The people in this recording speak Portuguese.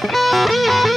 Música